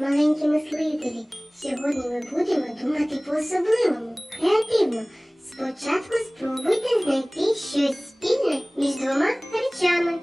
маленькі мислителі, сьогодні ми будемо думати по-особливому, креативно. Спочатку спробуйте знайти щось спільне між двома речами.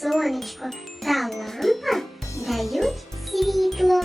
Сонечко та лампа дають світло.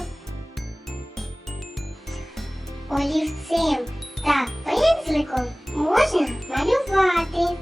Олівцем та пензликом можна малювати.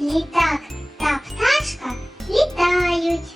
Літак та пташка літають.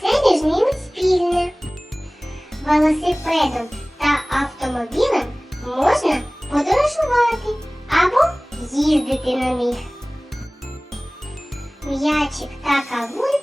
Це між ними спільне. Велосипедом та автомобілем можна подорожувати або їздити на них. М'ячик та кавун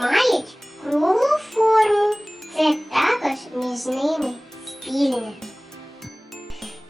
мають круглу форму. Це також між ними спільне.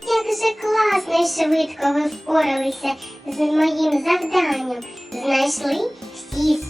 Як же класно і швидко ви впоралися з моїм завданням. Знайшли всі спільні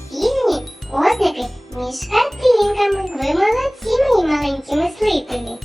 ознаки між картинками. Ви молодці, мої маленькі мислителі.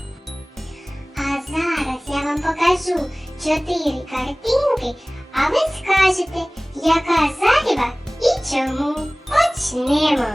А зараз я вам покажу чотири картинки, а ви скажете, яка зайва і чому. Почнемо.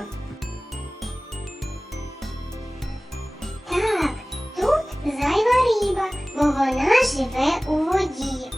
Так, тут зайва риба, бо вона живе у воді.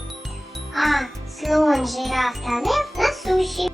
А слон, жираф та лев на суші.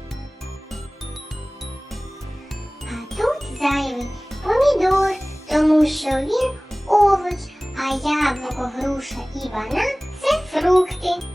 Що він овоч, а яблуко, груша і банан це фрукти.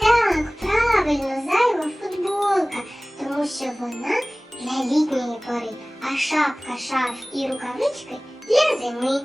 Так, правильно, зайва футболка, тому що вона для літньої пори, а шапка, шарф і рукавички для зими.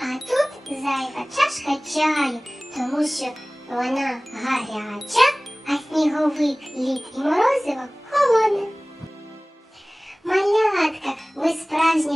А тут зайва чашка чаю, тому що вона гаряча, а сніговик, лід і морозиво холодне.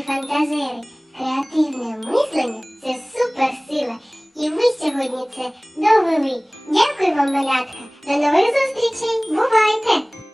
фантазери, креативне мислення це суперсила. І ви сьогодні це довели. Дякую вам, малятка. До нових зустрічей. Бувайте!